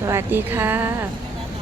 สวัสดีค่ะ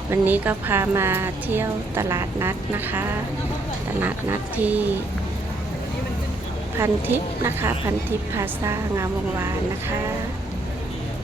วันนี้ก็พามาเที่ยวตลาดนัดนะคะ ตลาดนัดที่พันทิพย์นะคะ พันทิพย์พาซ่างามวงวานนะคะ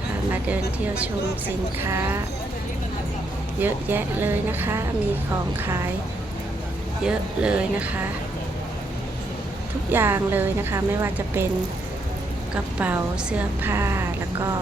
พามาเดินเที่ยวชมสินค้า เยอะแยะเลยนะคะ มีของขายเยอะเลยนะคะ ทุกอย่างเลยนะคะไม่ว่าจะเป็นกระเป๋าเสื้อผ้าแล้วก็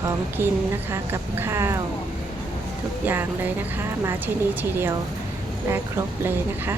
ของกินนะคะกับข้าว ทุกอย่างเลยนะคะ มาที่นี่ทีเดียวได้ครบเลยนะคะ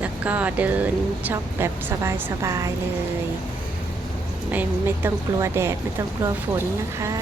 แล้วก็เดินช็อปแบบสบายๆเลย ไม่ไม่ต้องกลัวแดดไม่ต้องกลัวฝนนะคะ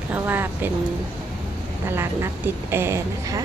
เพราะว่าเป็นตลาดนัดติดแอร์นะคะ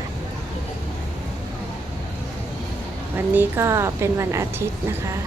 วันนี้ก็เป็นวันอาทิตย์นะคะ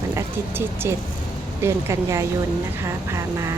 วันอาทิตย์ที่ 7 เดือนกันยายนนะคะ พามา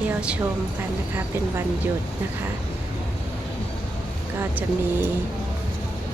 เที่ยวชมกันนะคะ เป็นวันหยุดนะคะ ก็จะมี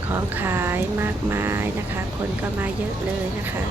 ของขายมากมายนะคะ คนก็มาเยอะเลยนะคะ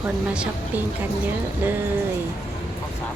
คนมาช้อปปิ้งกันเยอะเลยเขาสาม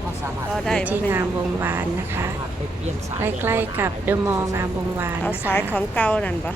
เขาสามารถก็ได้ที่งามวงวานนะคะไปเปลี่ยนสายใกล้ๆกับเดอะมอลล์งามวงวานเอานะสายขคะองเก่านั่นปะ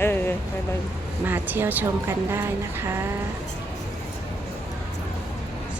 เออไปเบิ่งมาเที่ยวชมกันได้นะคะ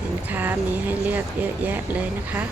สินค้ามีให้เลือกเยอะแยะเลยนะคะ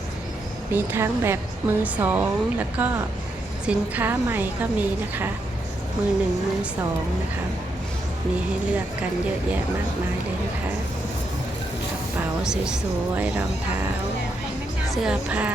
มีทั้งแบบมือสองแล้วก็สินค้าใหม่ก็มีนะคะ มือหนึ่งมือสองนะคะ มีให้เลือกกันเยอะแยะมากมายเลยนะคะกระเป๋าสวยๆรองเท้า เสื้อผ้า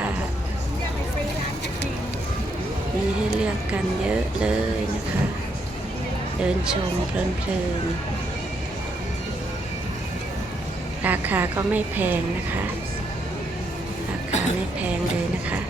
มีให้เลือกกันเยอะเลยนะคะ เดินชมเพลินๆ ราคาก็ไม่แพงนะคะ ราคาไม่แพงเลยนะคะ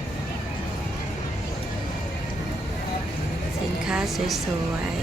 สินค้าสวย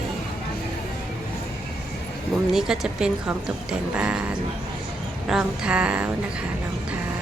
ๆ มุมนี้ก็จะเป็นของตกแต่งบ้าน รองเท้านะคะรองเท้า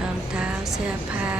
รองเท้าเสื้อผ้า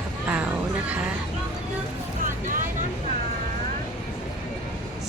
กระเป๋านะคะ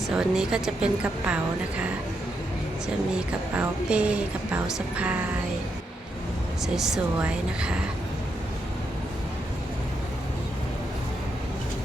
โซนนี้ก็จะเป็นกระเป๋านะคะ จะมีกระเป๋าเป้กระเป๋าสะพาย สวยๆนะคะ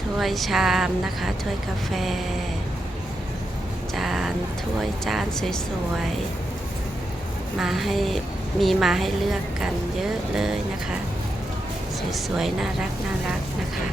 ถ้วยชามนะคะ ถ้วยกาแฟ จานถ้วยจานสวยๆ มาให้มีมาให้เลือกกันเยอะเลยนะคะ สวยๆ น่ารักน่ารักนะคะ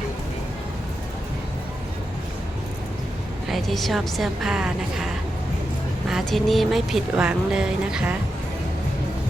ใค รที่ชอบเสื้อผ้านะคะ มาที่นี่ไม่ผิดหวังเลยนะคะ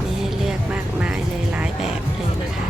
มีให้เลือกมากมายเลยหลายแบบเลยนะคะ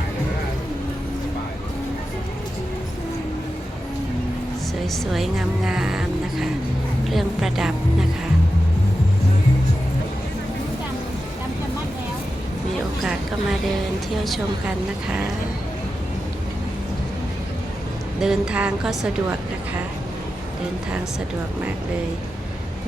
สวยๆ งามๆนะคะ เครื่องประดับนะคะ มีโอกาสก็มาเดินเที่ยวชมกันนะคะ เดินทางก็สะดวกนะคะ เดินทางสะดวกมากเลย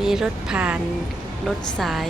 มีรถผ่านรถสาย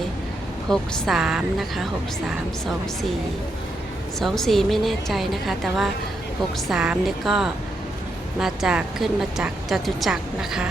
63 นะคะ 63 24 24 ไม่แน่ใจนะคะ แต่ว่า 63เนี่ยก็มาจากขึ้นมาจากจตุจักรนะคะ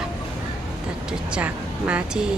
จตุจักรมาที่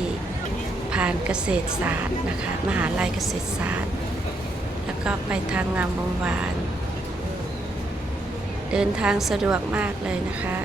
ผ่านเกษตรศาสตร์นะคะ มหาลัยเกษตรศาสตร์ แล้วก็ไปทางงามวงวาน เดินทางสะดวกมากเลยนะคะ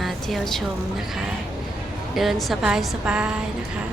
มาเที่ยวชมนะคะ เดินสบายสบายๆนะคะ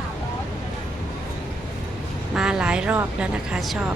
มาหลายรอบแล้วนะคะชอบ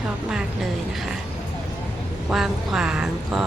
ชอบมากเลยนะคะกว้างขวางก็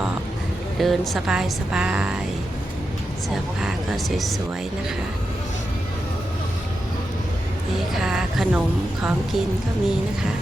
เดินสบายสบายๆเสื้อผ้าก็สวยๆนะคะ นี่ค่ะขนมของกินก็มีนะคะ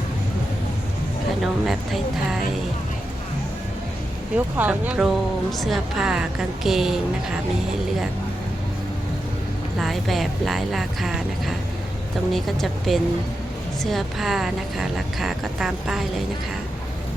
ขนมแบบไทยๆ หิวเขากระยังโปรงเสื้อผ้ากางเกงนะคะ มีให้เลือก หลายแบบหลายราคานะคะ ตรงนี้ก็จะเป็นเสื้อผ้านะคะ ราคาก็ตามป้ายเลยนะคะ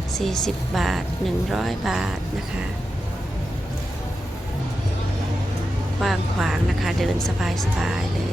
40 บาท 100 บาทนะคะกว้างขวางนะคะ เดินสบายๆเลย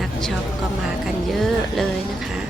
นักช็อปก็มากันเยอะเลยนะคะ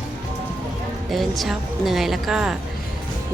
เดินช็อปเหนื่อยแล้วก็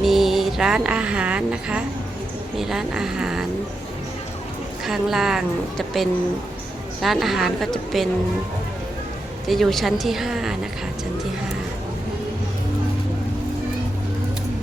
มีร้านอาหารนะคะ มีร้านอาหาร ข้างล่างจะเป็นร้านอาหารก็จะเป็น จะอยู่ชั้นที่ 5 นะคะ ชั้นที่ 5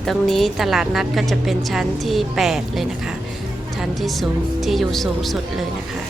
ตรงนี้ตลาดนัดก็จะเป็นชั้นที่ 8 เลยนะคะ ชั้นที่สูงที่อยู่สูงสุดเลยนะคะ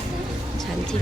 ชั้นที่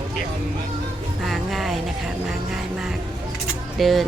8 มาง่ายนะคะ มาง่ายมาก เดิน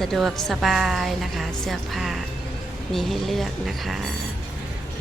สะดวกสบายนะคะ เสื้อผ้ามีให้เลือกนะคะ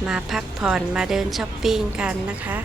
มาพักผ่อนมาเดินช้อปปิ้งกันนะคะ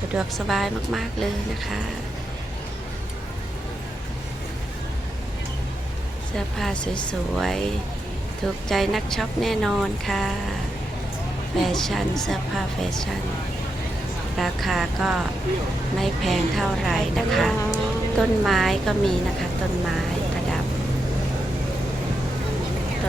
สะดวกสบายมากๆเลยนะคะ เสื้อผ้าสวยๆ ถูกใจนักช็อปแน่นอนค่ะ แฟชั่นเสื้อผ้าแฟชั่น ราคาก็ไม่แพงเท่าไหร่นะคะ ต้นไม้ก็มีนะคะต้นไม้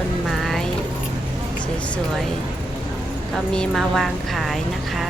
ต้นไม้ สวยๆ ก็มีมาวางขายนะคะ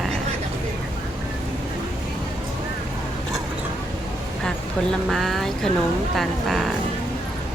ผักผลไม้ขนมต่าง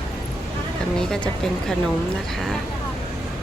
ๆ ตรงนี้ก็จะเป็นขนมนะคะ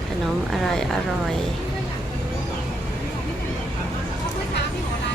ขนมอร่อยอร่อย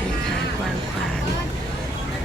นี่ค่ะกว้างขวาง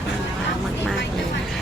กว้างขวางมากๆเลยนะคะ